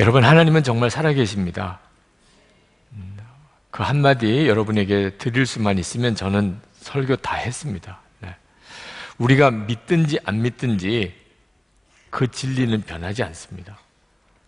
여러분, 하나님은 정말 살아계십니다. 음, 그 한마디 여러분에게 드릴 수만 있으면 저는 설교 다 했습니다. 네. 우리가 믿든지 안 믿든지 그 진리는 변하지 않습니다.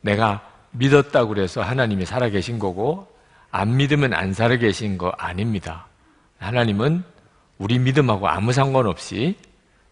내가 믿었다고 그래서 하나님이 살아계신 거고, 안 믿으면 안 살아계신 거 아닙니다. 하나님은 우리 믿음하고 아무 상관없이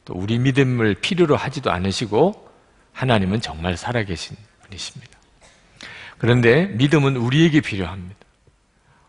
또 우리 믿음을 필요로 하지도 않으시고 하나님은 정말 살아계신 분이십니다. 그런데 믿음은 우리에게 필요합니다.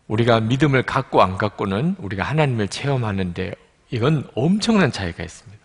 우리가 믿음을 갖고 안 갖고는 우리가 하나님을 체험하는데 이건 엄청난 차이가 있습니다.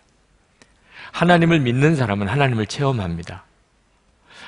하나님을 믿는 사람은 하나님을 체험합니다.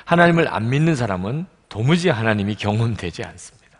하나님을 안 믿는 사람은 도무지 하나님이 경험되지 않습니다.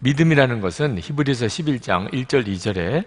믿음이라는 것은 히브리서 11장 1절 2절에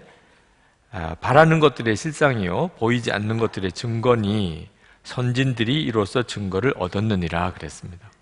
바라는 것들의 실상이요 보이지 않는 것들의 증거니 선진들이 이로써 증거를 얻었느니라 그랬습니다.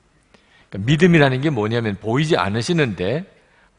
그러니까 믿음이라는 게 뭐냐면 보이지 않으시는데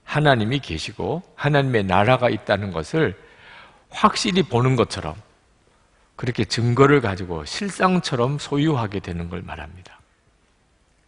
하나님이 계시고 하나님의 나라가 있다는 것을 확실히 보는 것처럼 그렇게 증거를 가지고 실상처럼 소유하게 되는 걸 말합니다.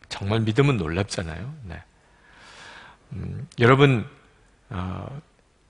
정말 믿음은 놀랍잖아요. 네. 음, 여러분 어,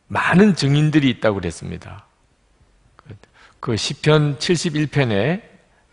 많은 증인들이 있다고 그랬습니다. 그, 그 시편 71편에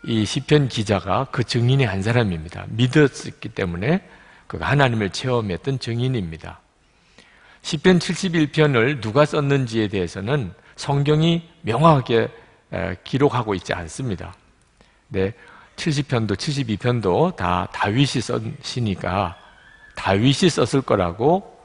이 시편 기자가 그 증인의 한 사람입니다. 믿었기 때문에 그 하나님을 체험했던 증인입니다. 시편 71편을 누가 썼는지에 대해서는 성경이 명확하게 기록하고 있지 않습니다. 네, 70편도 72편도 다 다윗이 썼으니까 다윗이 썼을 거라고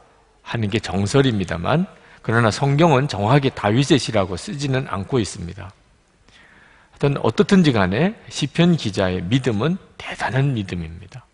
하는 게 정설입니다만 그러나 성경은 정확하게 다윗의 시라고 쓰지는 않고 있습니다. 하여튼 어떻든지 간에 시편 기자의 믿음은 대단한 믿음입니다.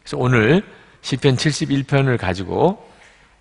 그래서 오늘 시편 71편을 가지고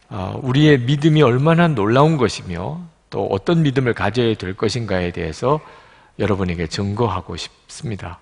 어, 우리의 믿음이 얼마나 놀라운 것이며 또 어떤 믿음을 가져야 될 것인가에 대해서 여러분에게 증거하고 싶습니다.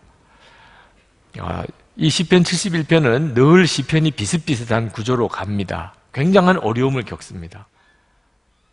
어, 이 시편 71편은 늘 시편이 비슷비슷한 구조로 갑니다. 굉장한 어려움을 겪습니다.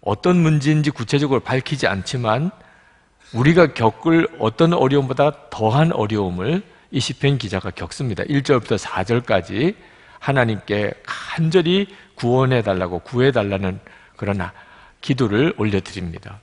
어떤 문제인지 구체적으로 밝히지 않지만 우리가 겪을 어떤 어려움보다 더한 어려움을 이 시편 기자가 겪습니다. 1절부터 4절까지 하나님께 간절히 구원해 달라고 구해 달라는 그런 기도를 올려드립니다.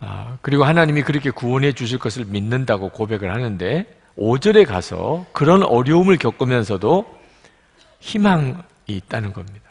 아, 그리고 하나님이 그렇게 구원해 주실 것을 믿는다고 고백을 하는데 5절에 가서 그런 어려움을 겪으면서도 희망이 있다는 겁니다.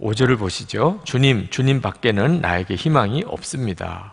5절을 보시죠. 주님, 주님 밖에는 나에게 희망이 없습니다.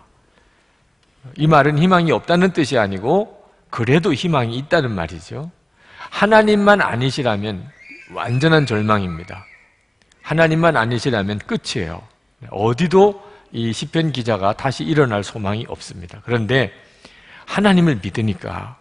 이 말은 희망이 없다는 뜻이 아니고 그래도 희망이 있다는 말이죠. 하나님만 아니시라면 완전한 절망입니다. 하나님만 아니시라면 끝이에요. 어디도 이 시편 기자가 다시 일어날 소망이 없습니다. 그런데 하나님을 믿으니까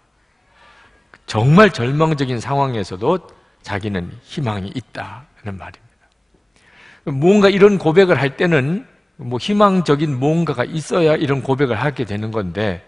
정말 절망적인 상황에서도 자기는 희망이 있다는 말입니다. 뭔가 이런 고백을 할 때는 뭐 희망적인 뭔가가 있어야 이런 고백을 하게 되는 건데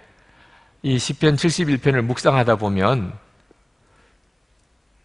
이 시편 71편을 묵상하다 보면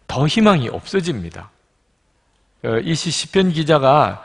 더 희망이 없어집니다. 어, 이 시편 기자가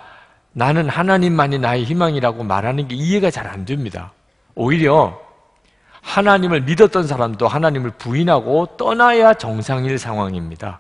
나는 하나님만이 나의 희망이라고 말하는 게 이해가 잘 안 됩니다. 오히려 하나님을 믿었던 사람도 하나님을 부인하고 떠나야 정상일 상황입니다.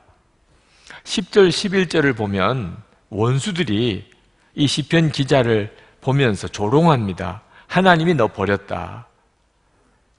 10절, 11절을 보면 원수들이 이 시편 기자를 보면서 조롱합니다. 하나님이 너 버렸다.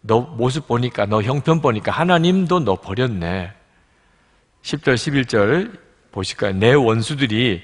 너 모습 보니까, 너 형편 보니까 하나님도 너 버렸네. 10절, 11절 보실까요? 내 원수들이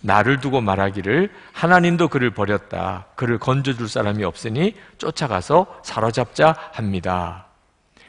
나를 두고 말하기를 하나님도 그를 버렸다. 그를 건져줄 사람이 없으니 쫓아가서 사로잡자 합니다.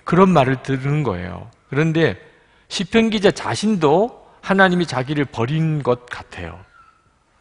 그런 말을 들은 거예요. 그런데 시편 기자 자신도 하나님이 자기를 버린 것 같아요.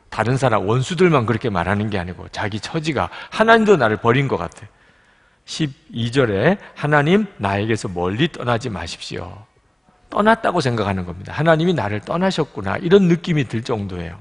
다른 사람 원수들만 그렇게 말하는 게 아니고 자기 처지가 하나님도 나를 버린 것 같아. 12절에 하나님 나에게서 멀리 떠나지 마십시오. 떠났다고 생각하는 겁니다. 하나님이 나를 떠나셨구나 이런 느낌이 들 정도예요.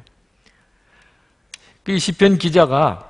이 시편 기자가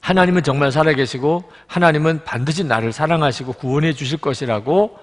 하나님은 정말 살아계시고 하나님은 반드시 나를 사랑하시고 구원해 주실 것이라고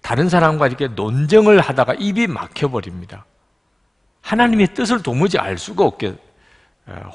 다른 사람과 이렇게 논쟁을 하다가 입이 막혀버립니다. 하나님의 뜻을 도무지 알 수가 없게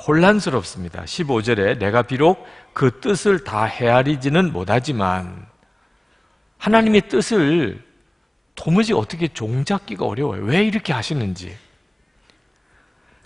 혼란스럽습니다. 15절에 내가 비록 그 뜻을 다 헤아리지는 못하지만 하나님의 뜻을 도무지 어떻게 종잡기가 어려워요. 왜 이렇게 하시는지.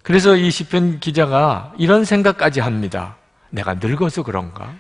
그래서 이 시편 기자가 이런 생각까지 합니다. 내가 늙어서 그런가?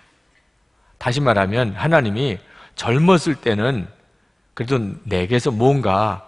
다시 말하면 하나님이 젊었을 때는 그래도 내게서 뭔가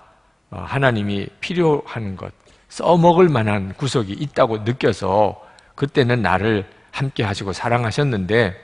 어, 하나님이 필요한 것, 써먹을 만한 구석이 있다고 느껴서 그때는 나를 함께 하시고 사랑하셨는데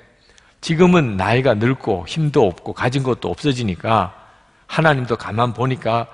지금은 나이가 늙고 힘도 없고 가진 것도 없어지니까 하나님도 가만 보니까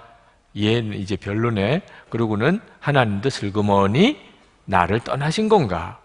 얘는 이제 별로네. 그러고는 하나님도 슬그머니 나를 떠나신 건가?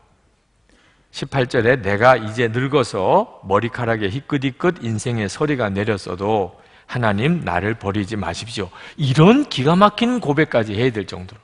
18절에 내가 이제 늙어서 머리카락에 희끗희끗 인생의 서리가 내렸어도 하나님 나를 버리지 마십시오. 이런 기가 막힌 고백까지 해야 될 정도로.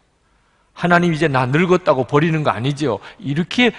하나님 이제 나 늙었다고 버리는 거 아니죠. 이렇게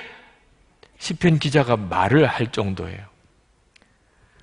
시편 기자가 말을 할 정도예요.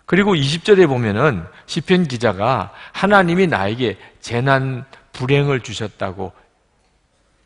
그리고 20절에 보면은 시편 기자가 하나님이 나에게 재난 불행을 주셨다고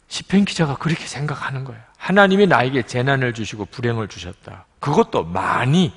시편 기자가 그렇게 생각하는 거예요. 하나님이 나에게 재난을 주시고 불행을 주셨다. 그것도 많이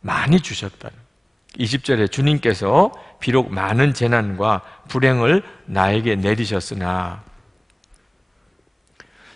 많이 주셨다. 20절에 주님께서 비록 많은 재난과 불행을 나에게 내리셨으나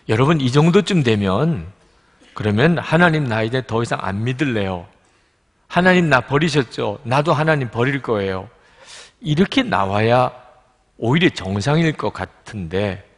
여러분 이 정도쯤 되면 그러면 하나님 나 이제 더 이상 안 믿을래요. 하나님 나 버리셨죠. 나도 하나님 버릴 거예요. 이렇게 나와야 오히려 정상일 것 같은데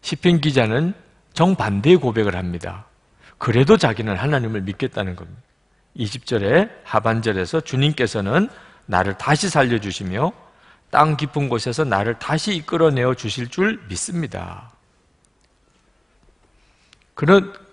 시편 기자는 정반대의 고백을 합니다. 그래도 자기는 하나님을 믿겠다는 겁니다. 20절에 하반절에서 주님께서는 나를 다시 살려주시며 땅 깊은 곳에서 나를 다시 이끌어내어 주실 줄 믿습니다.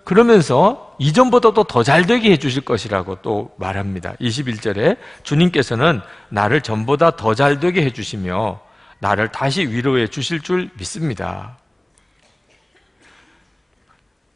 그러면서 이전보다도 더 잘 되게 해주실 것이라고 또 말합니다. 21절에 주님께서는 나를 전보다 더 잘 되게 해주시며 나를 다시 위로해 주실 줄 믿습니다.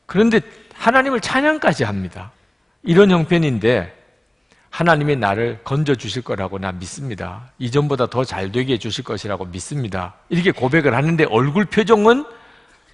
그런데 하나님을 찬양까지 합니다. 이런 형편인데 하나님이 나를 건져 주실 거라고 나 믿습니다. 이전보다 더 잘 되게 해 주실 것이라고 믿습니다. 이렇게 고백을 하는데 얼굴 표정은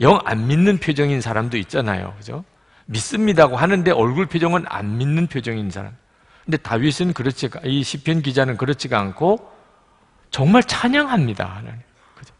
영 안 믿는 표정인 사람도 있잖아요. 그죠? 믿습니다고 하는데 얼굴 표정은 안 믿는 표정인 사람. 근데 다윗은 그렇지 이 시편 기자는 그렇지가 않고 정말 찬양합니다. 하나님. 그죠?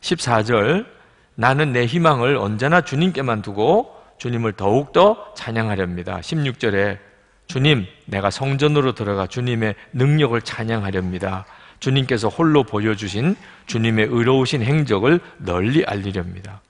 14절 나는 내 희망을 언제나 주님께만 두고 주님을 더욱더 찬양하렵니다. 16절에 주님, 내가 성전으로 들어가 주님의 능력을 찬양하렵니다. 주님께서 홀로 보여주신 주님의 의로우신 행적을 널리 알리렵니다.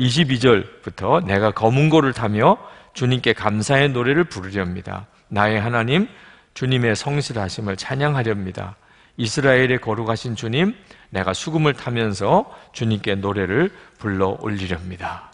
22절부터 내가 검은 고를 타며 주님께 감사의 노래를 부르렵니다. 나의 하나님, 주님의 성실하심을 찬양하렵니다. 이스라엘의 거룩하신 주님, 내가 수금을 타면서 주님께 노래를 불러 올리렵니다.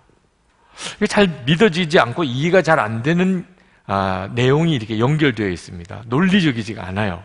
잘 믿어지지 않고 이해가 잘 안 되는 아, 내용이 이렇게 연결되어 있습니다. 논리적이지가 않아요.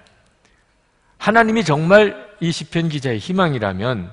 하나님이 정말 이 시편 기자의 희망이라면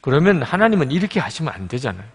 그러면 하나님은 이렇게 하시면 안 되잖아요.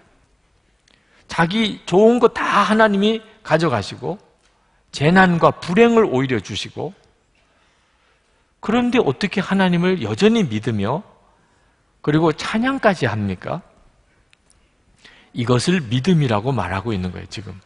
자기 좋은 거 다 하나님이 가져가시고 재난과 불행을 오히려 주시고 그런데 어떻게 하나님을 여전히 믿으며 그리고 찬양까지 합니까? 이것을 믿음이라고 말하고 있는 거예요, 지금.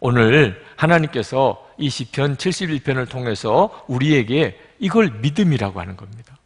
오늘 하나님께서 이 시편 71편을 통해서 우리에게 이걸 믿음이라고 하는 겁니다.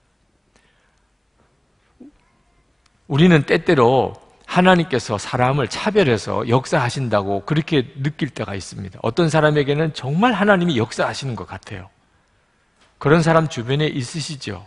우리는 때때로 하나님께서 사람을 차별해서 역사하신다고 그렇게 느낄 때가 있습니다. 어떤 사람에게는 정말 하나님이 역사하시는 것 같아요. 그런 사람 주변에 있으시죠?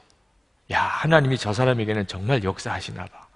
야, 하나님이 저 사람에게는 정말 역사하시나 봐.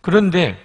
그런데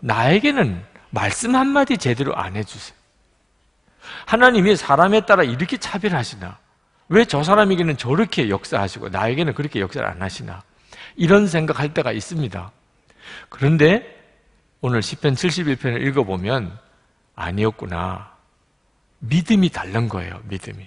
나에게는 말씀 한마디 제대로 안 해주세요. 하나님이 사람에 따라 이렇게 차별하시나? 왜 저 사람에게는 저렇게 역사하시고 나에게는 그렇게 역사를 안 하시나? 이런 생각할 때가 있습니다. 그런데 오늘 10편 71편을 읽어보면 아니었구나. 믿음이 다른 거예요, 믿음이.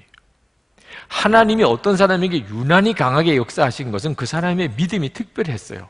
하나님이 어떤 사람에게 유난히 강하게 역사하신 것은 그 사람의 믿음이 특별했어요.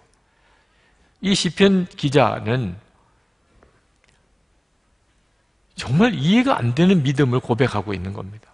이 시편 기자는 정말 이해가 안 되는 믿음을 고백하고 있는 겁니다.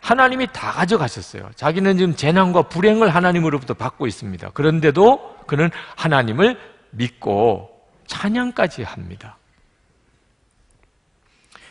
하나님이 다 가져가셨어요. 자기는 지금 재난과 불행을 하나님으로부터 받고 있습니다. 그런데도 그는 하나님을 믿고 찬양까지 합니다.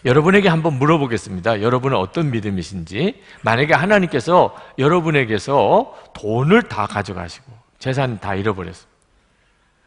여러분에게 한번 물어보겠습니다. 여러분은 어떤 믿음이신지. 만약에 하나님께서 여러분에게서 돈을 다 가져가시고 재산 다 잃어버렸어요.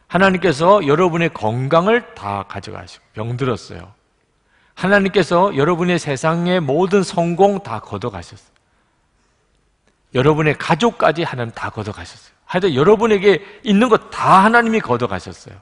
하나님께서 여러분의 건강을 다 가져가시고 병들었어요. 하나님께서 여러분의 세상의 모든 성공 다 걷어가셨어요. 여러분의 가족까지 하나님 다 걷어가셨어요. 하여튼 여러분에게 있는 것 다 하나님이 걷어가셨어요.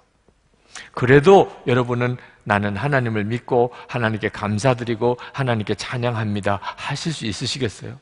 그래도 여러분은 나는 하나님을 믿고 하나님께 감사드리고 하나님께 찬양합니다. 하실 수 있으시겠어요?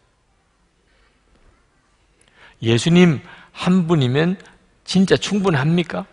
예수님 한 분이면 진짜 충분합니까?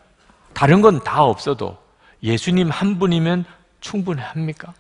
다른 건 다 없어도 예수님 한 분이면 충분합니까?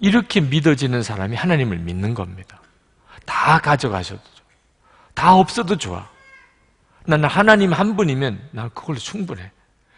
이렇게 믿어지는 사람이 하나님을 믿는 겁니다. 다 가져가셔도 좋아. 다 없어도 좋아. 나는 하나님 한 분이면 난 그걸로 충분해.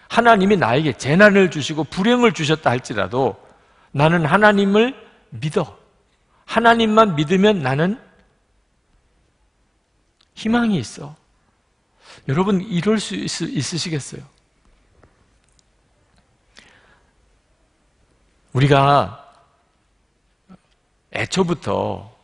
하나님이 나에게 재난을 주시고 불행을 주셨다 할지라도 나는 하나님을 믿어. 하나님만 믿으면 나는 희망이 있어. 여러분, 이럴 수 있, 있으시겠어요? 우리가 애초부터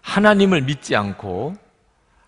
하나님을 믿지 않고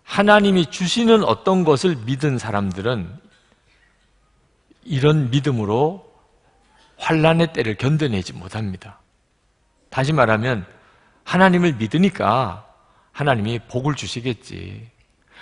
하나님이 주시는 어떤 것을 믿은 사람들은 이런 믿음으로 환란의 때를 견뎌내지 못합니다. 다시 말하면 하나님을 믿으니까 하나님이 복을 주시겠지.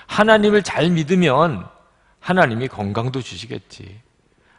하나님을 잘 믿으면 하나님이 건강도 주시겠지.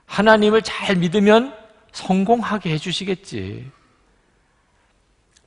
하나님을 잘 믿으면 성공하게 해주시겠지.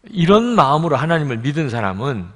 이런 마음으로 하나님을 믿은 사람은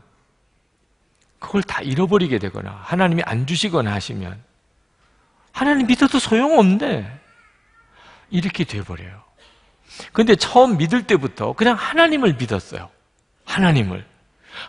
그걸 다 잃어버리게 되거나 하나님이 안 주시거나 하시면 하나님 믿어도 소용없는데 이렇게 돼버려요. 근데 처음 믿을 때부터 그냥 하나님을 믿었어요. 하나님을.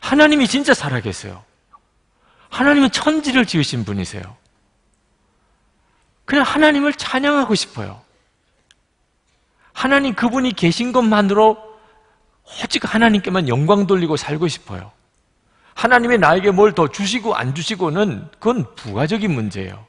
하나님이 진짜 살아계세요. 하나님은 천지를 지으신 분이세요. 그냥 하나님을 찬양하고 싶어요. 하나님 그분이 계신 것만으로 오직 하나님께만 영광 돌리고 살고 싶어요. 하나님이 나에게 뭘 더 주시고 안 주시고는 그건 부가적인 문제예요.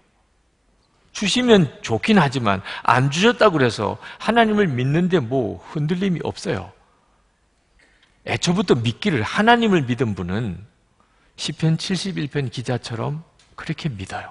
주시면 좋긴 하지만 안 주셨다고 그래서 하나님을 믿는데 뭐 흔들림이 없어요. 애초부터 믿기를 하나님을 믿은 분은 시편 71편 기자처럼 그렇게 믿어요.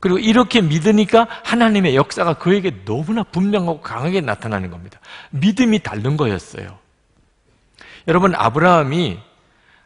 그리고 이렇게 믿으니까 하나님의 역사가 그에게 너무나 분명하고 강하게 나타나는 겁니다. 믿음이 다른 거였어요. 여러분, 아브라함이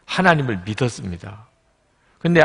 하나님을 믿었습니다. 근데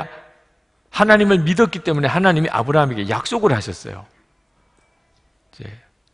하나님을 믿었기 때문에 하나님이 아브라함에게 약속을 하셨어요.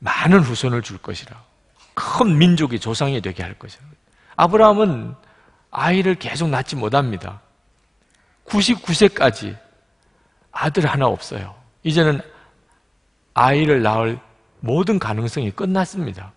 많은 후손을 줄 것이라. 큰 민족이 조상이 되게 할 것이라. 아브라함은 아이를 계속 낳지 못합니다. 99세까지 아들 하나 없어요. 이제는 아이를 낳을 모든 가능성이 끝났습니다.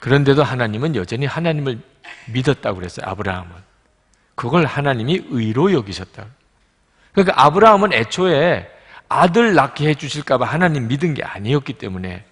그런데도 하나님은 여전히 하나님을 믿었다고 그랬어요. 아브라함은. 그걸 하나님이 의로 여기셨다. 그러니까 아브라함은 애초에 아들 낳게 해 주실까 봐 하나님 믿은 게 아니었기 때문에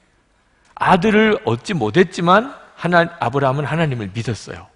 아들을 얻지 못했지만 하나 아브라함은 하나님을 믿었어요.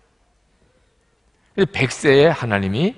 100세에 하나님이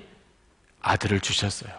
아들을 주셨어요.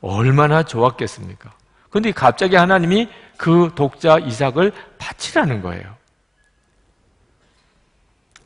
얼마나 좋았겠습니까? 근데 갑자기 하나님이 그 독자 이삭을 바치라는 거예요.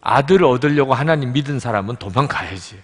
아들을 얻으려고 하나님 믿은 사람은 도망가야지.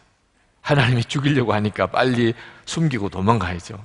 하나님이 죽이려고 하니까 빨리 숨기고 도망가야죠.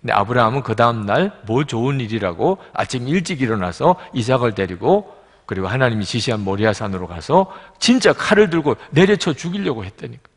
근데 아브라함은 그 다음날 뭐 좋은 일이라고 아침 일찍 일어나서 이삭을 데리고 그리고 하나님이 지시한 모리아산으로 가서 진짜 칼을 들고 내려쳐 죽이려고 했다니까.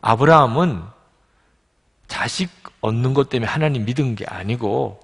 아브라함은 자식 얻는 것 때문에 하나님 믿은 게 아니고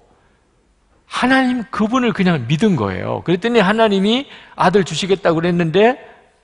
하나님 그분을 그냥 믿은 거예요. 그랬더니 하나님이 아들 주시겠다고 그랬는데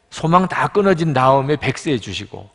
소망 다 끊어진 다음에 백세 주시고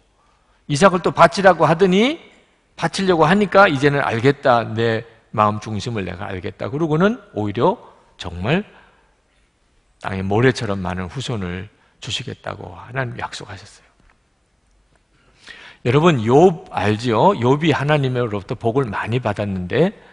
이삭을 또 바치라고 하더니 바치려고 하니까 이제는 알겠다. 내 마음 중심을 내가 알겠다. 그러고는 오히려 정말 땅에 모래처럼 많은 후손을 주시겠다고 하나님 약속하셨어요. 여러분 욥 알지요? 욥이 하나님으로부터 복을 많이 받았는데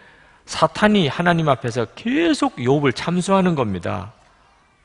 사탄이 하나님 앞에서 계속 욥을 참수하는 겁니다.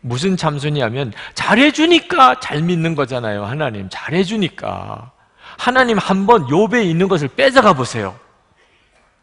무슨 참수냐면 잘해주니까 잘 믿는 거잖아요. 하나님 잘해주니까 하나님 한번 욥에 있는 것을 뺏어가 보세요.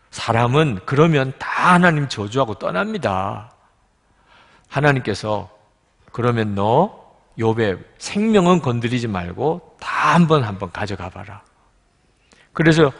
사람은 그러면 다 하나님 저주하고 떠납니다. 하나님께서 그러면 너 욥의 생명은 건드리지 말고 다 한번 한번 가져가 봐라. 그래서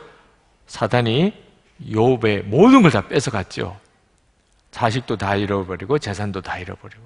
사단이 욥의 모든 걸 다 뺏어갔죠. 자식도 다 잃어버리고 재산도 다 잃어버리고.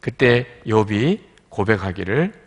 그때 욥이 고백하기를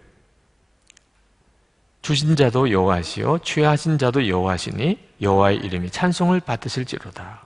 주신 자도 여호와시요 취하신 자도 여호와시니 여호와의 이름이 찬송을 받으실지로다.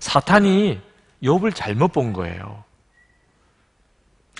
사탄이 욥을 잘못 본 거예요.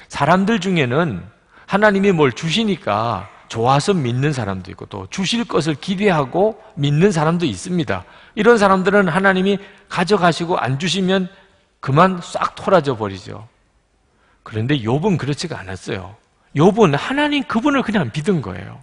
사람들 중에는 하나님이 뭘 주시니까 좋아서 믿는 사람도 있고 또 주실 것을 기대하고 믿는 사람도 있습니다. 이런 사람들은 하나님이 가져가시고 안 주시면 그만 싹 토라져 버리죠. 그런데 욥은 그렇지가 않았어요. 욥은 하나님 그분을 그냥 믿은 거예요.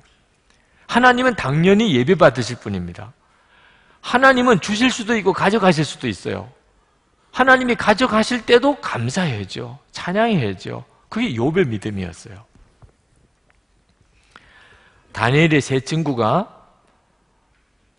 하나님은 당연히 예배 받으실 분입니다. 하나님은 주실 수도 있고 가져가실 수도 있어요. 하나님이 가져가실 때도 감사해야죠. 찬양해야죠. 그게 욥의 믿음이었어요. 다니엘의 세 친구가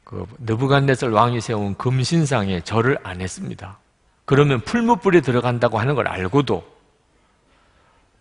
그 느부갓네살 왕이 세운 금신상에 절을 안 했습니다. 그러면 풀무불에 들어간다고 하는 걸 알고도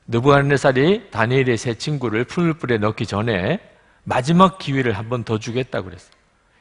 느부갓네살이 다니엘의 세 친구를 풀무불에 넣기 전에 마지막 기회를 한 번 더 주겠다고 그랬어요.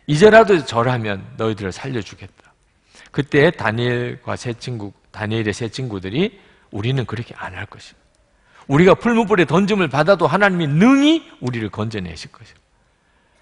이제라도 절하면 너희들을 살려주겠다. 그때 다니엘과 세 친구, 다니엘의 세 친구들이 우리는 그렇게 안 할 것이다. 우리가 풀무불에 던짐을 받아도 하나님이 능히 우리를 건져내실 것이다.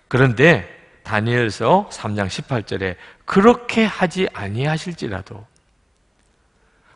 그런데 다니엘서 3장 18절에 그렇게 하지 아니하실지라도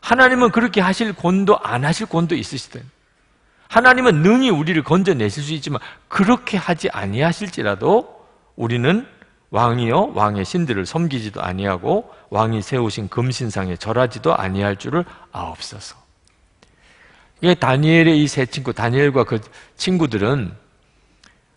하나님은 그렇게 하실 권도 안 하실 권도 있으시든 하나님은 능히 우리를 건져내실 수 있지만 그렇게 하지 아니하실지라도 우리는 왕이요 왕의 신들을 섬기지도 아니하고 왕이 세우신 금신상에 절하지도 아니할 줄을 아옵소서. 이게 다니엘의 이 세 친구 다니엘과 그 친구들은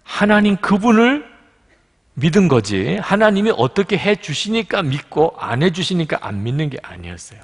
하나님 그분을 믿은 거지 하나님이 어떻게 해 주시니까 믿고 안 해 주시니까 안 믿는 게 아니었어요.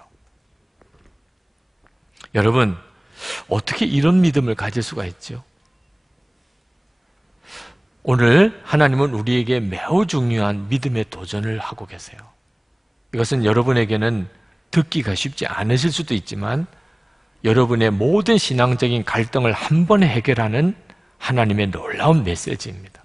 여러분 어떻게 이런 믿음을 가질 수가 있죠? 오늘 하나님은 우리에게 매우 중요한 믿음의 도전을 하고 계세요. 이것은 여러분에게는 듣기가 쉽지 않으실 수도 있지만 여러분의 모든 신앙적인 갈등을 한 번에 해결하는 하나님의 놀라운 메시지입니다.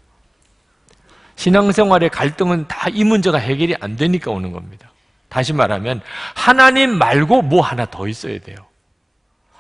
신앙생활의 갈등은 다 이 문제가 해결이 안 되니까 오는 겁니다. 다시 말하면 하나님 말고 뭐 하나 더 있어야 돼요.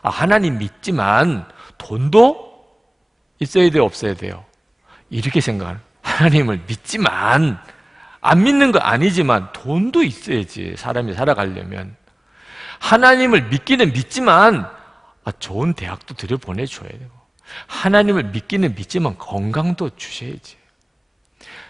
아, 하나님 믿지만 돈도 있어야 돼요, 없어야 돼요? 이렇게 생각하는 하나님을 믿지만 안 믿는 거 아니지만 돈도 있어야지 사람이 살아가려면 하나님을 믿기는 믿지만 아, 좋은 대학도 들여보내줘야 되고 하나님을 믿기는 믿지만 건강도 주셔야지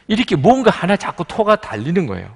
이렇게 뭔가 하나 자꾸 토가 달리는 거예요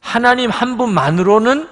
하나님 한 분만으로는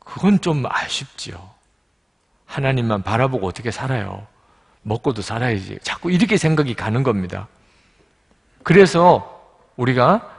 그건 좀 아쉽지요 하나님만 바라보고 어떻게 살아요 먹고도 살아야지. 자꾸 이렇게 생각이 가는 겁니다. 그래서 우리가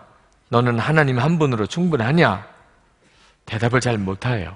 너는 하나님 한 분으로 충분하냐? 대답을 잘 못해요.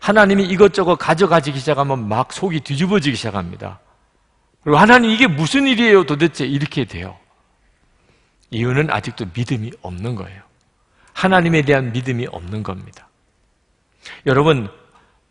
하나님이 이것저것 가져가지기 시작하면 막 속이 뒤집어지기 시작합니다. 그리고 하나님 이게 무슨 일이에요 도대체 이렇게 돼요. 이유는 아직도 믿음이 없는 거예요. 하나님에 대한 믿음이 없는 겁니다. 여러분,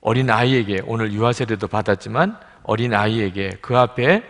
어린 아이에게 오늘 유아 세례도 받았지만 어린 아이에게 그 앞에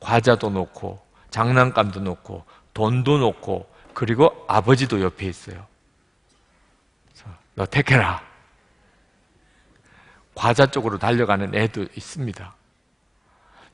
과자도 놓고 장난감도 놓고 돈도 놓고 그리고 아버지도 옆에 있어요. 너 택해라. 과자 쪽으로 달려가는 애도 있습니다.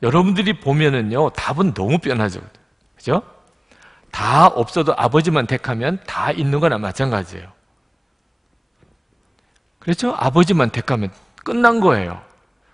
여러분들이 보면은요, 답은 너무 뻔하죠. 그죠? 다 없어도 아버지만 택하면 다 있는 거나 마찬가지예요. 그렇죠? 아버지만 택하면 끝난 거예요.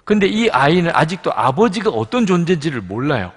근데 이 아이는 아직도 아버지가 어떤 존재인지를 몰라요.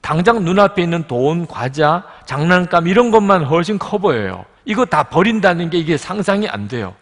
당장 눈앞에 있는 돈, 과자, 장난감 이런 것만 훨씬 커 보여요. 이거 다 버린다는 게 이게 상상이 안 돼요.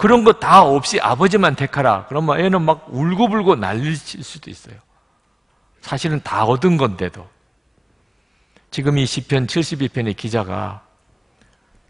그런 거 다 없이 아버지만 택하라. 그러면 애는 막 울고불고 난릴 수도 있어요. 사실은 다 얻은 건데도. 지금 이 시편 72편의 기자가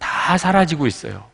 다 사라지고 있어요.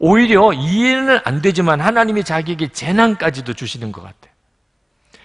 오히려 이해는 안 되지만 하나님이 자기에게 재난까지도 주시는 것 같아요.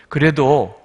그래도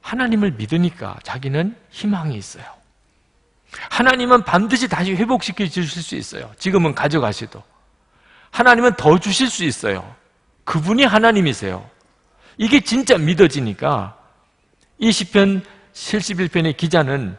하나님을 믿으니까 자기는 희망이 있어요. 하나님은 반드시 다시 회복시켜 주실 수 있어요. 지금은 가져가시도. 하나님은 더 주실 수 있어요. 그분이 하나님이세요. 이게 진짜 믿어지니까 이 시편 71편의 기자는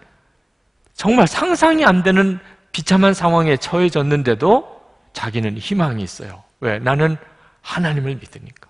정말 상상이 안 되는 비참한 상황에 처해졌는데도 자기는 희망이 있어요. 왜? 나는 하나님을 믿으니까.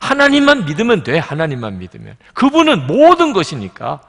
하나님만 믿으면 돼. 하나님만 믿으면. 그분은 모든 것이니까.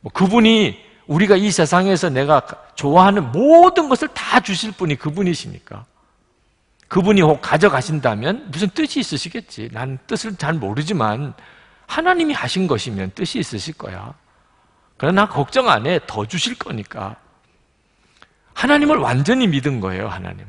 뭐 그분이 우리가 이 세상에서 내가 좋아하는 모든 것을 다 주실 분이 그분이시니까. 그분이 혹 가져가신다면 무슨 뜻이 있으시겠지. 난 뜻을 잘 모르지만 하나님이 하신 것이면 뜻이 있으실 거야. 그러나 걱정 안 해. 더 주실 거니까. 하나님을 완전히 믿은 거예요, 하나님을.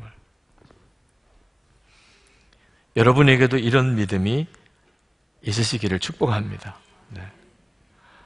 여러분에게도 이런 믿음이 있으시기를 축복합니다. 네.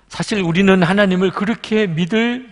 사실 우리는 하나님을 그렇게 믿을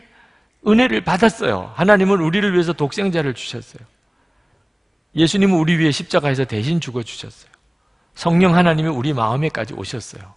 은혜를 받았어요. 하나님은 우리를 위해서 독생자를 주셨어요. 예수님은 우리 위해 십자가에서 대신 죽어 주셨어요. 성령 하나님이 우리 마음에까지 오셨어요.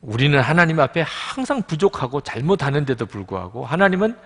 우리는 하나님 앞에 항상 부족하고 잘못하는데도 불구하고 하나님은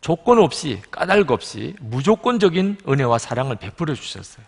조건 없이 까닭 없이 무조건적인 은혜와 사랑을 베풀어 주셨어요.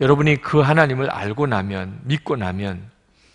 여러분이 그 하나님을 알고 나면 믿고 나면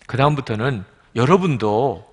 그 다음부터는 여러분도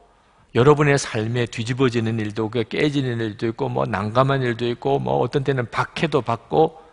여러분의 삶에 뒤집어지는 일도 깨지는 일도 있고 뭐 난감한 일도 있고 뭐 어떤 때는 박해도 받고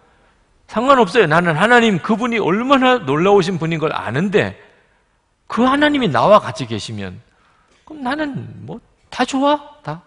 상관없어요. 나는 하나님 그분이 얼마나 놀라우신 분인 걸 아는데 그 하나님이 나와 같이 계시면 그럼 나는 뭐 다 좋아 다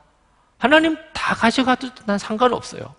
하나님 다 가져가도 난 상관없어요.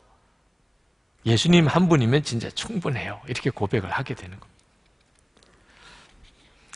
예수님 한 분이면 진짜 충분해요. 이렇게 고백을 하게 되는 겁니다.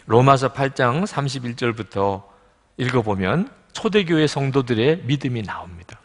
로마서 8장 31절부터 읽어보면 초대교회 성도들의 믿음이 나옵니다.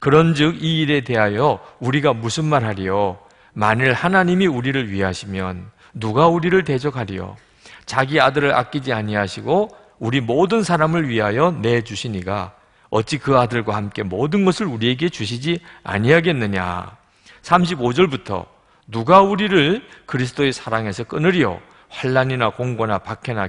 그런즉 이 일에 대하여 우리가 무슨 말하리요? 만일 하나님이 우리를 위하시면 누가 우리를 대적하리요? 자기 아들을 아끼지 아니하시고 우리 모든 사람을 위하여 내 주시니가 어찌 그 아들과 함께 모든 것을 우리에게 주시지 아니하겠느냐? 35절부터 누가 우리를 그리스도의 사랑에서 끊으리요? 환란이나 공고나 박해나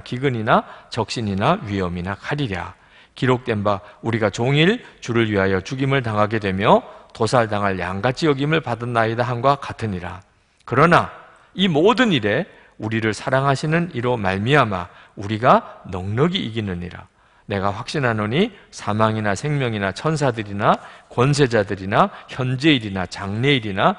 기근이나 적신이나 위험이나 칼이랴. 기록된 바 우리가 종일 주를 위하여 죽임을 당하게 되며 도살당할 양같이 여김을 받은 나이다 함과 같으니라. 그러나 이 모든 일에 우리를 사랑하시는 이로 말미암아 우리가 넉넉히 이기느니라. 내가 확신하노니 사망이나 생명이나 천사들이나 권세자들이나 현재일이나 장래일이나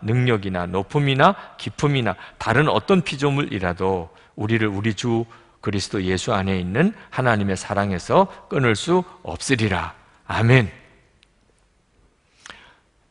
능력이나 높음이나 기품이나 다른 어떤 피조물이라도 우리를 우리 주 그리스도 예수 안에 있는 하나님의 사랑에서 끊을 수 없으리라. 아멘.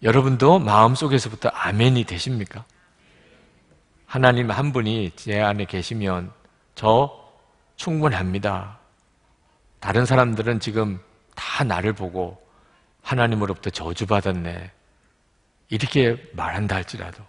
여러분도 마음속에서부터 아멘이 되십니까? 하나님 한 분이 제 안에 계시면 저 충분합니다. 다른 사람들은 지금 다 나를 보고 하나님으로부터 저주받았네. 이렇게 말한다 할지라도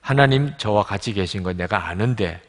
하나님 저와 같이 계신 거 내가 아는데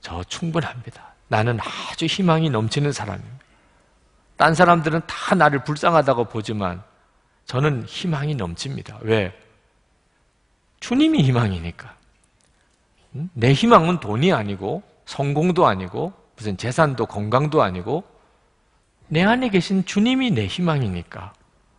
저 충분합니다. 나는 아주 희망이 넘치는 사람입니다. 딴 사람들은 다 나를 불쌍하다고 보지만 저는 희망이 넘칩니다. 왜? 주님이 희망이니까. 내 희망은 돈이 아니고 성공도 아니고 무슨 재산도 건강도 아니고 내 안에 계신 주님이 내 희망이니까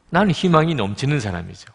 나는 희망이 넘치는 사람이죠.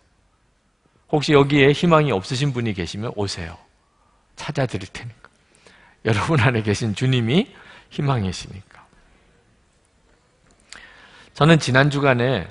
혹시 여기에 희망이 없으신 분이 계시면 오세요. 찾아드릴 테니까. 여러분 안에 계신 주님이 희망이시니까. 저는 지난 주간에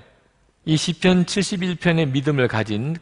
이 시편 71편의 믿음을 가진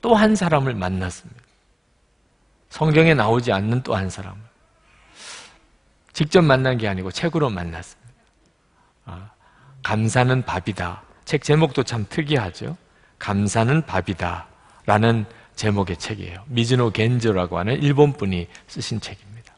또 한 사람을 만났습니다. 성경에 나오지 않는 또 한 사람을. 직접 만난 게 아니고 책으로 만났습니다. 아, 감사는 밥이다. 책 제목도 참 특이하죠. 감사는 밥이다. 라는 제목의 책이에요. 미즈노 겐조라고 하는 일본 분이 쓰신 책입니다.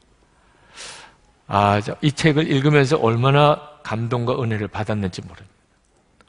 아, 이 책을 읽으면서 얼마나 감동과 은혜를 받았는지 모릅니다.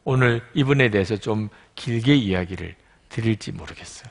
오늘 이분에 대해서 좀 길게 이야기를 드릴지 모르겠어요.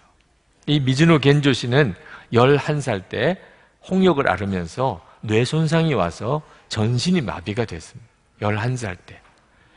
이 미즈노 겐조 씨는 11살 때 홍역을 앓으면서 뇌 손상이 와서 전신이 마비가 됐습니다. 11살 때.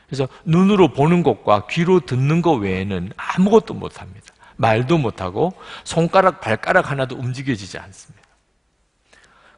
그래서 눈으로 보는 것과 귀로 듣는 것 외에는 아무것도 못합니다. 말도 못하고 손가락, 발가락 하나도 움직여지지 않습니다.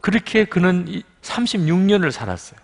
그렇게 그는 36년을 살았어요.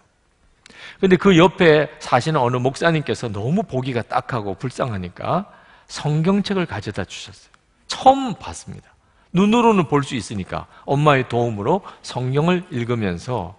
근데 그 옆에 사시는 어느 목사님께서 너무 보기가 딱하고 불쌍하니까 성경책을 가져다 주셨어요. 처음 봤습니다. 눈으로는 볼 수 있으니까 엄마의 도움으로 성경을 읽으면서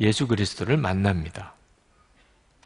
예수 그리스도를 만납니다.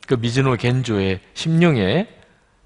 그 미즈노 겐조의 심령에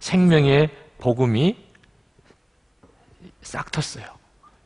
생명의 복음이 싹 텄어요.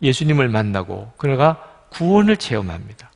예수님을 만나고 그가 구원을 체험합니다.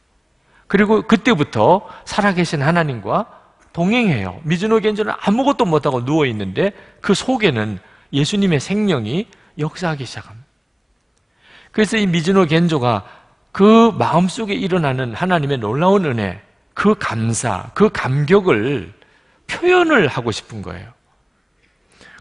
그리고 그때부터 살아계신 하나님과 동행해요. 미즈노 겐조는 아무것도 못하고 누워 있는데 그 속에는 예수님의 생명이 역사하기 시작합니다. 그래서 이 미즈노 겐조가 그 마음속에 일어나는 하나님의 놀라운 은혜, 그 감사, 그 감격을 표현을 하고 싶은 거예요.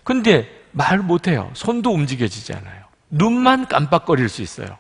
근데 말 못해요. 손도 움직여지지 않아요. 눈만 깜빡거릴 수 있어요.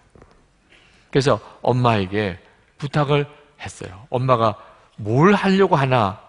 그래서 엄마에게 부탁을 했어요. 엄마가 뭘 하려고 하나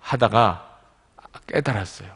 하다가 깨달았어요.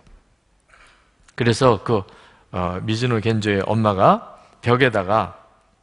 그래서 그 어, 미즈노 겐조의 엄마가 벽에다가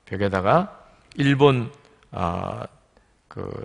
벽에다가 일본 어, 그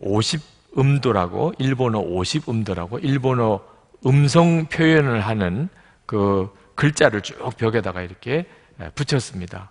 50음도라고 일본어 50음도라고 일본어 음성 표현을 하는 그 글자를 쭉 벽에다가 이렇게 붙였습니다.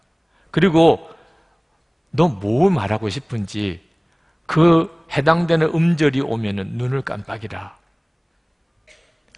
그리고 너 뭐 말하고 싶은지 그 해당되는 음절이 오면은 눈을 깜빡이라.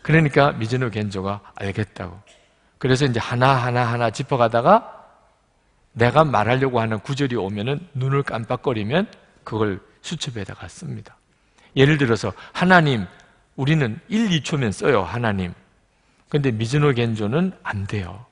그러니까 미즈노 겐조가 알겠다고. 그래서 이제 하나하나 하나 짚어가다가 내가 말하려고 하는 구절이 오면은 눈을 깜빡거리면 그걸 수첩에다가 씁니다. 예를 들어서 하나님 우리는 1, 2초면 써요. 하나님. 근데 미즈노 겐조는 안 돼요.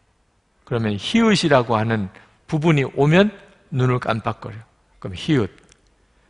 그러면 히읗이라고 하는 부분이 오면 눈을 깜빡거려. 그럼 히읗.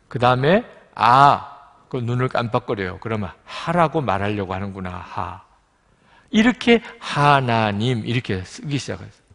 그 다음에 아, 그 눈을 깜빡거려요. 그러면 하라고 말하려고 하는구나. 하. 이렇게 하나님 이렇게 쓰기 시작했어요.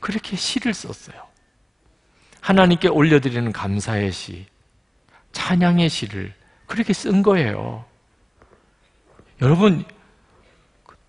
그렇게 시를 썼어요. 하나님께 올려드리는 감사의 시, 찬양의 시를 그렇게 쓴 거예요. 여러분,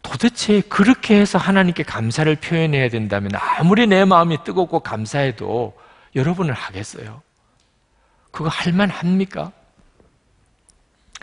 도대체 그렇게 해서 하나님께 감사를 표현해야 된다면 아무리 내 마음이 뜨겁고 감사해도 여러분을 하겠어요? 그거 할만 합니까?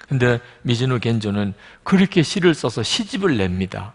근데 미즈노 겐조는 그렇게 시를 써서 시집을 냅니다.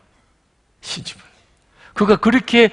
시집을. 그가 그렇게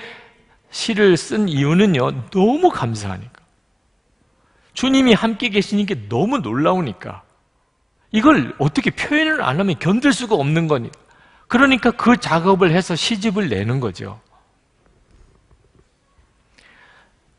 시를 쓴 이유는요, 너무 감사하니까. 주님이 함께 계시니까 너무 놀라우니까. 이걸 어떻게 표현을 안 하면 견딜 수가 없는 거니까. 그러니까 그 작업을 해서 시집을 내는 거죠.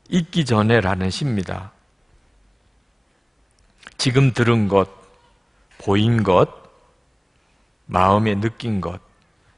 잊기 전에라는 시입니다. 지금 들은 것, 보인 것, 마음에 느낀 것,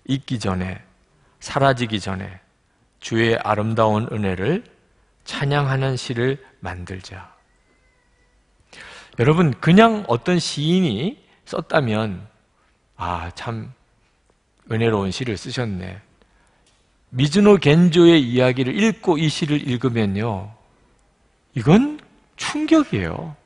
잊기 전에, 사라지기 전에, 주의 아름다운 은혜를 찬양하는 시를 만들자. 여러분, 그냥 어떤 시인이 썼다면, 아, 참, 은혜로운 시를 쓰셨네. 미즈노 겐조의 이야기를 읽고 이 시를 읽으면요. 이건 충격이에요.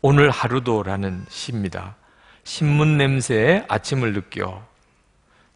오늘 하루도라는 시입니다. 신문 냄새에 아침을 느껴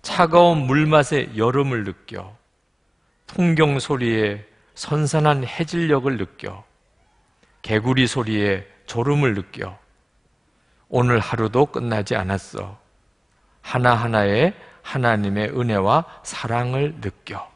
차가운 물맛에 여름을 느껴 풍경 소리에 선선한 해질녘을 느껴 개구리 소리에 졸음을 느껴 오늘 하루도 끝나지 않았어. 하나하나의 하나님의 은혜와 사랑을 느껴.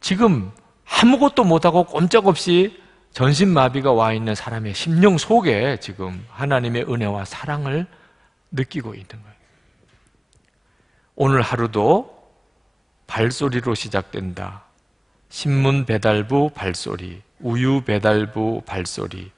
지금 아무것도 못하고 꼼짝없이 전신마비가 와 있는 사람의 심령 속에 지금 하나님의 은혜와 사랑을 느끼고 있는 거예요. 오늘 하루도 발소리로 시작된다. 신문 배달부 발소리, 우유 배달부 발소리.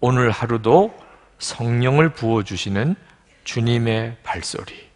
오늘 하루도 성령을 부어주시는 주님의 발소리.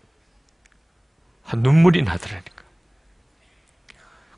눈물이 나더라니까.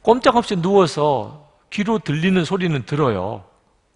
꼼짝없이 누워서 귀로 들리는 소리는 들어요.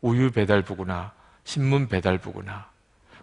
우유 배달부구나, 신문 배달부구나.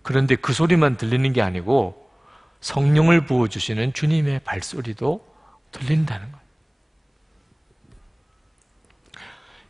그런데 그 소리만 들리는 게 아니고 성령을 부어주시는 주님의 발소리도 들린다는 거예요.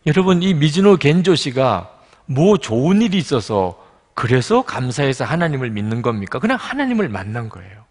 여러분, 이 미즈노 겐조 씨가 뭐 좋은 일이 있어서 그래서 감사해서 하나님을 믿는 겁니까? 그냥 하나님을 만난 거예요.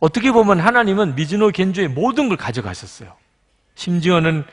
어떻게 보면 하나님은 미즈노 겐조의 모든 걸 가져가셨어요. 심지어는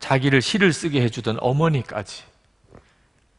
자기를 시를 쓰게 해주던 어머니까지,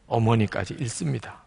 어머니까지 읽습니다.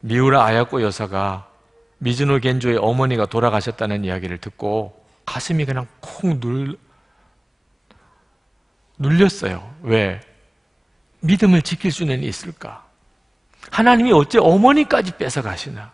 미우라 아야코 여사가 미즈노 겐조의 어머니가 돌아가셨다는 이야기를 듣고 가슴이 그냥 콩 눌, 눌렸어요. 왜? 믿음을 지킬 수는 있을까? 하나님이 어째 어머니까지 뺏어 가시나?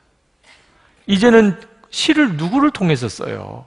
이제는 시를 누구를 통해서 써요?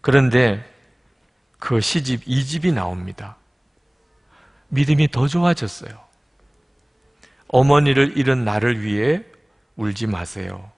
그런데 그 시집 2집이 나옵니다. 믿음이 더 좋아졌어요. 어머니를 잃은 나를 위해 울지 마세요.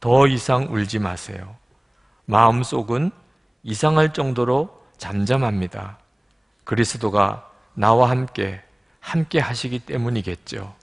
더 이상 울지 마세요. 마음속은 이상할 정도로 잠잠합니다. 그리스도가 나와 함께, 함께 하시기 때문이겠죠.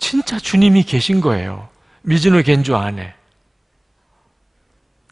진짜 주님이 계신 거예요. 미즈노 겐조 안에.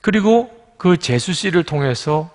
그리고 그 제수 씨를 통해서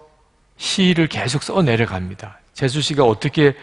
시를 계속 써 내려갑니다. 제수 씨가 어떻게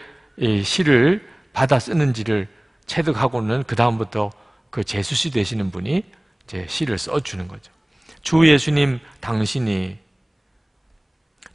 시를 받아 쓰는지를 체득하고는 그 다음부터 그 제수 씨 되시는 분이 이제 시를 써 주는 거죠. 주 예수님 당신이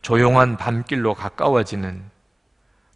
조용한 밤길로 가까워지는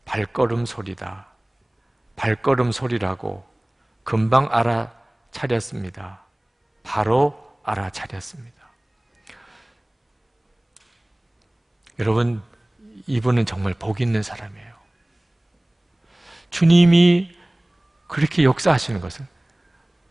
발걸음 소리다. 발걸음 소리라고 금방 알아차렸습니다. 바로 알아차렸습니다. 여러분, 이분은 정말 복 있는 사람이에요. 주님이 그렇게 역사하시는 것은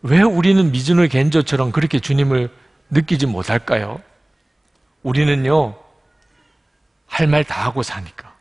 왜 우리는 미즈노 겐조처럼 그렇게 주님을 느끼지 못할까요? 우리는요, 할 말 다 하고 사니까.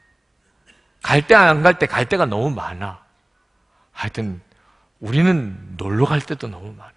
갈 때 안 갈 때 갈 때가 너무 많아. 하여튼, 우리는 놀러 갈 때도 너무 많아.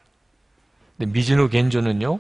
근데 미즈노 겐조는요,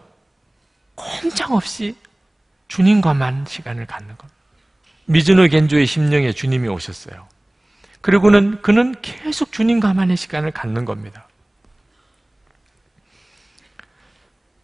꼼짝없이 주님과만 시간을 갖는 겁니다. 미즈노 겐조의 심령에 주님이 오셨어요. 그리고는 그는 계속 주님과만의 시간을 갖는 겁니다.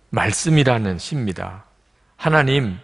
말씀이라는 시입니다. 하나님,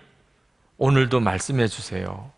오늘도 말씀해 주세요.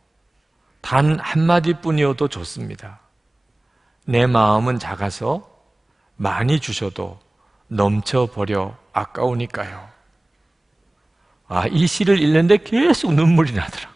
단 한마디뿐이어도 좋습니다. 내 마음은 작아서 많이 주셔도 넘쳐버려 아까우니까요. 아, 이 시를 읽는데 계속 눈물이 나더라.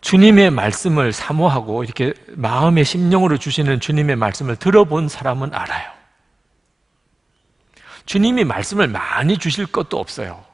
주님의 말씀을 사모하고 이렇게 마음의 심령으로 주시는 주님의 말씀을 들어본 사람은 알아요. 주님이 말씀을 많이 주실 것도 없어요.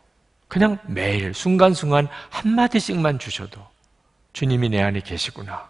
그냥 매일 순간순간 한마디씩만 주셔도 주님이 내 안에 계시구나.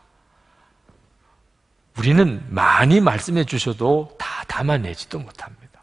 우리는 많이 말씀해 주셔도 다 담아내지도 못합니다.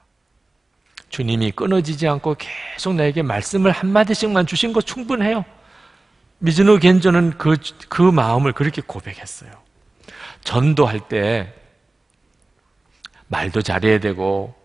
주님이 끊어지지 않고 계속 나에게 말씀을 한마디씩만 주신 거 충분해요. 미즈노 겐조는 그, 그 마음을 그렇게 고백했어요. 전도할 때 말도 잘해야 되고,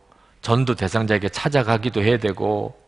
전도 대상자에게 찾아가기도 해야 되고,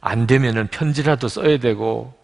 안 되면은 편지라도 써야 되고,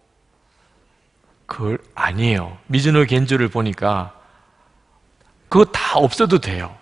그걸 아니에요. 미즈노 겐조를 보니까 그거 다 없어도 돼요.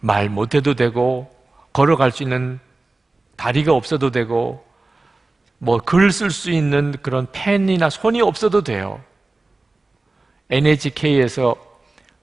말 못해도 되고, 걸어갈 수 있는 다리가 없어도 되고, 뭐 글 쓸 수 있는 그런 펜이나 손이 없어도 돼요. NHK에서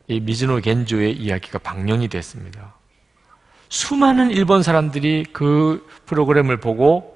이 미즈노 겐조의 이야기가 방영이 됐습니다. 수많은 일본 사람들이 그 프로그램을 보고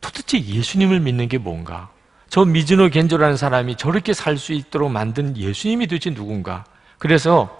도대체 예수님을 믿는 게 뭔가? 저 미즈노 겐조라는 사람이 저렇게 살 수 있도록 만든 예수님이 도대체 누군가? 그래서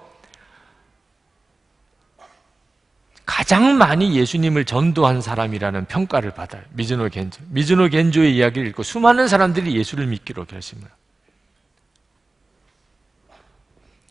가장 많이 예수님을 전도한 사람이라는 평가를 받아요. 미즈노 겐조. 미즈노 겐조의 이야기를 읽고 수많은 사람들이 예수를 믿기로 결심을.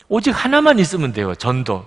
오직 하나만 있으면 돼요. 전도.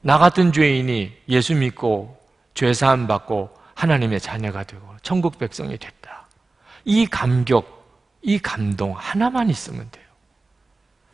나 같은 죄인이 예수 믿고 죄 사함 받고 하나님의 자녀가 되고 천국 백성이 됐다. 이 감격, 이 감동 하나만 있으면 돼요.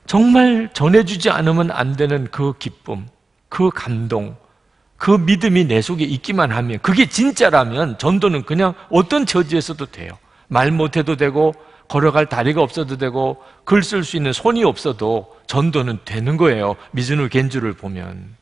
정말 전해주지 않으면 안 되는 그 기쁨, 그 감동, 그 믿음이 내 속에 있기만 하면 그게 진짜라면 전도는 그냥 어떤 처지에서도 돼요. 말 못해도 되고 걸어갈 다리가 없어도 되고 글 쓸 수 있는 손이 없어도 전도는 되는 거예요. 미즈누 겐주를 보면.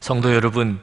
성도 여러분,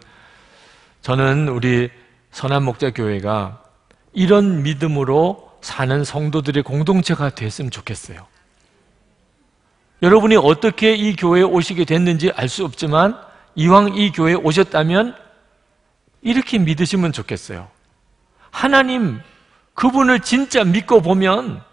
저는 우리 선한 목자 교회가 이런 믿음으로 사는 성도들의 공동체가 됐으면 좋겠어요. 여러분이 어떻게 이 교회에 오시게 됐는지 알 수 없지만 이왕 이 교회에 오셨다면 이렇게 믿으시면 좋겠어요. 하나님, 그분을 진짜 믿고 보면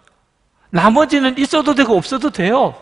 나머지는 있어도 되고 없어도 돼요.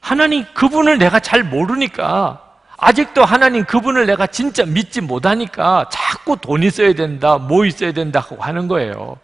하나님, 그분을 내가 잘 모르니까 아직도 하나님 그분을 내가 진짜 믿지 못하니까 자꾸 돈 있어야 된다, 뭐 있어야 된다고 하는 거예요.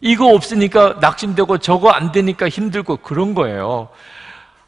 이거 없으니까 낙심되고 저거 안 되니까 힘들고 그런 거예요.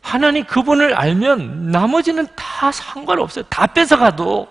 하나님 그분을 알면 나머지는 다 상관없어요. 다 뺏어가도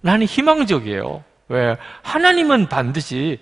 나는 희망적이에요. 왜? 하나님은 반드시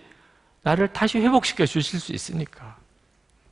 나를 다시 회복시켜 주실 수 있으니까.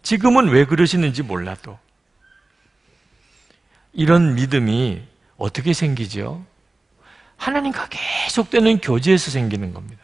지금은 왜 그러시는지 몰라도. 이런 믿음이 어떻게 생기죠? 하나님과 계속되는 교제에서 생기는 겁니다.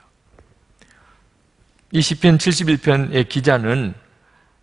이 시편 71편의 기자는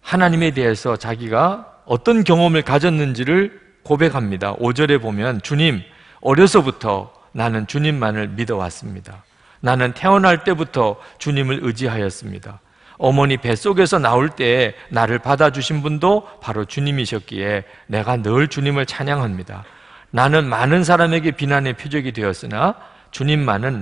하나님에 대해서 자기가 어떤 경험을 가졌는지를 고백합니다. 5절에 보면 주님 어려서부터 나는 주님만을 믿어왔습니다. 나는 태어날 때부터 주님을 의지하였습니다. 어머니 뱃속에서 나올 때 나를 받아주신 분도 바로 주님이셨기에 내가 늘 주님을 찬양합니다. 나는 많은 사람에게 비난의 표적이 되었으나 주님만은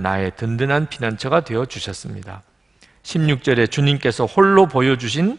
나의 든든한 피난처가 되어 주셨습니다. 16절에 주님께서 홀로 보여주신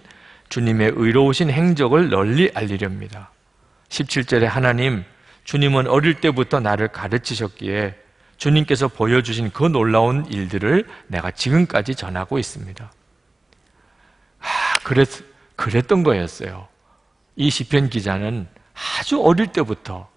주님의 의로우신 행적을 널리 알리렵니다. 17절에 하나님, 주님은 어릴 때부터 나를 가르치셨기에 주님께서 보여주신 그 놀라운 일들을 내가 지금까지 전하고 있습니다. 아, 그랬, 그랬던 거였어요. 이 시편 기자는 아주 어릴 때부터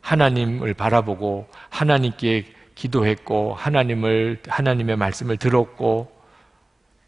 하나님을 바라보고 하나님께 기도했고 하나님을 하나님의 말씀을 들었고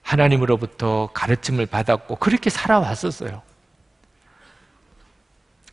하나님으로부터 가르침을 받았고 그렇게 살아왔었어요.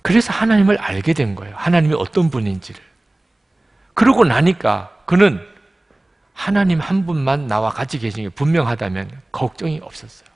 그래서 하나님을 알게 된 거예요. 하나님이 어떤 분인지를. 그러고 나니까 그는 하나님 한 분만 나와 같이 계신 게 분명하다면 걱정이 없었어요.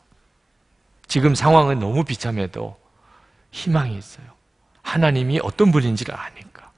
지금 상황은 너무 비참해도 희망이 있어요. 하나님이 어떤 분인지를 아니까.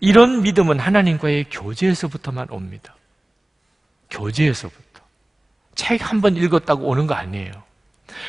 이런 믿음은 하나님과의 교제에서부터만 옵니다. 교제에서부터. 책 한 번 읽었다고 오는 거 아니에요.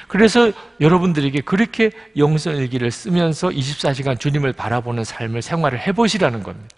그래서 여러분들에게 그렇게 영성일기를 쓰면서 24시간 주님을 바라보는 삶을 생활을 해보시라는 겁니다.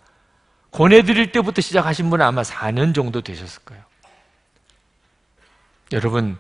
권해드릴 때부터 시작하신 분은 아마 4년 정도 되셨을 거예요. 여러분,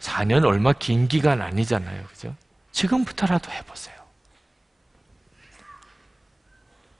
4년 얼마 긴 기간 아니잖아요. 그죠? 지금부터라도 해보세요.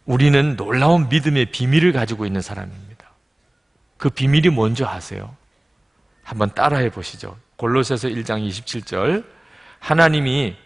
우리는 놀라운 믿음의 비밀을 가지고 있는 사람입니다. 그 비밀이 뭔지 아세요? 한번 따라해 보시죠. 골로새서 1장 27절. 하나님이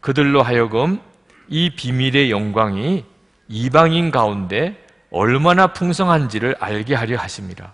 그들로 하여금 이 비밀의 영광이 이방인 가운데 얼마나 풍성한지를 알게 하려 하십니다.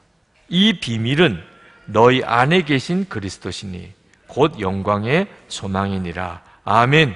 이 비밀은 너희 안에 계신 그리스도시니 곧 영광의 소망이니라. 아멘.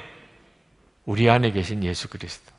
우리 안에 계신 예수 그리스도.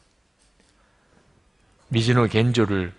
미즈노 겐조를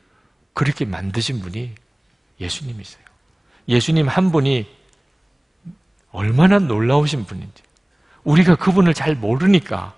그렇게 만드신 분이 예수님이세요. 예수님 한 분이 얼마나 놀라우신 분인지. 우리가 그분을 잘 모르니까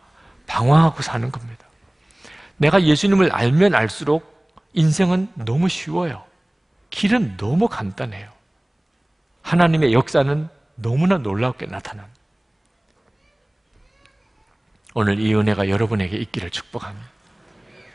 방황하고 사는 겁니다. 내가 예수님을 알면 알수록 인생은 너무 쉬워요. 길은 너무 간단해요. 하나님의 역사는 너무나 놀랍게 나타납니다. 오늘 이 은혜가 여러분에게 있기를 축복합니다.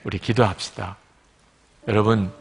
우리 기도합시다. 여러분,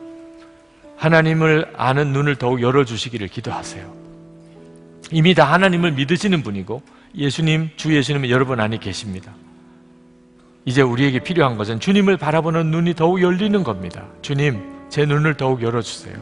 하나님을 아는 눈을 더욱 열어주시기를 기도하세요. 이미 다 하나님을 믿으시는 분이고, 예수님, 주 예수님은 여러분 안에 계십니다. 이제 우리에게 필요한 것은 주님을 바라보는 눈이 더욱 열리는 겁니다. 주님, 제 눈을 더욱 열어주세요.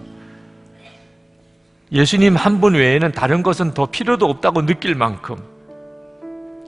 예수님 한 분 외에는 다른 것은 더 필요도 없다고 느낄 만큼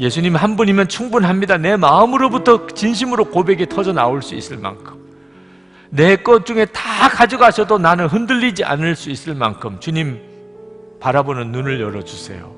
예수님 한 분이면 충분합니다. 내 마음으로부터 진심으로 고백이 터져 나올 수 있을 만큼 내 것 중에 다 가져가셔도 나는 흔들리지 않을 수 있을 만큼 주님 바라보는 눈을 열어주세요.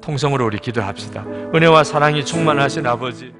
통성으로 우리 기도합시다. 은혜와 사랑이 충만하신 아버지